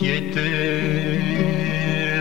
qui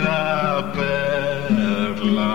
la perla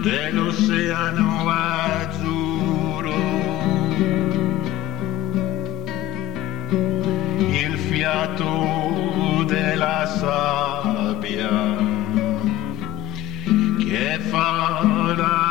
dell'oceano azzurro. Il fiato della sabbia che fa la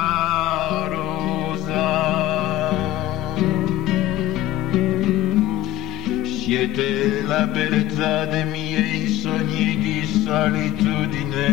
siete la bellezza dei miei sogni di solitudine.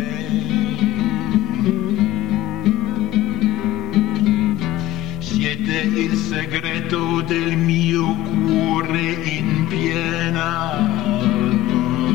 Siete il segreto del mio cuore in piena,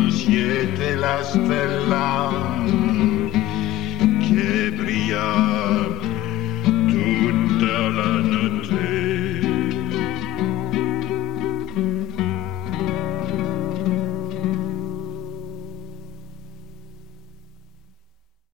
siete la stella